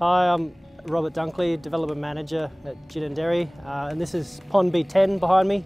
Hi, I'm Robert Dunkley, Development Manager at Ginninderry, uh, and this is Pond B10 behind me.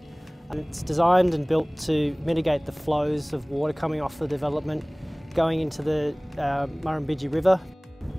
And it's designed and built to mitigate the flows of water coming off the development going into the uh, Murrumbidgee River.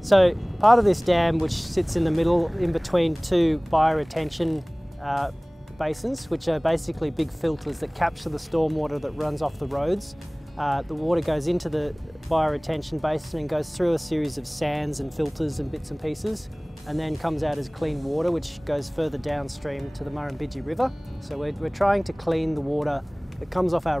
So part of this dam, which sits in the middle in between two bioretention uh, basins, which are basically big filters that capture the stormwater that runs off the roads. Uh, the water goes into the bioretention basin and goes through a series of sands and filters and bits and pieces and then comes out as clean water which goes further downstream to the Murrumbidgee River. So we're, we're trying to clean the water that comes off our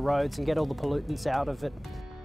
roads and get all the pollutants out of it.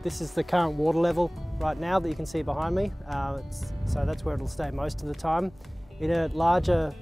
This is the current water level right now that you can see behind me, uh, so that's where it'll stay most of the time. In a larger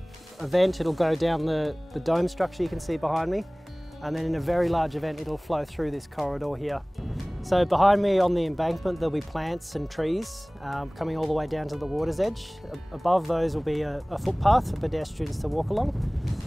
event it'll go down the, the dome structure you can see behind me and then in a very large event it'll flow through this corridor here. So behind me on the embankment there'll be plants and trees um, coming all the way down to the water's edge. Above those will be a, a, footpath for pedestrians to walk along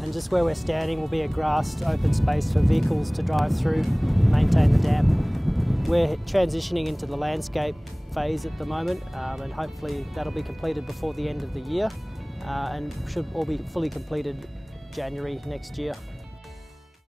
and just where we're standing will be a grassed open space for vehicles to drive through maintain the dam. We're transitioning into the landscape phase at the moment um, and hopefully that'll be completed before the end of the year uh, and should all be fully completed January next year.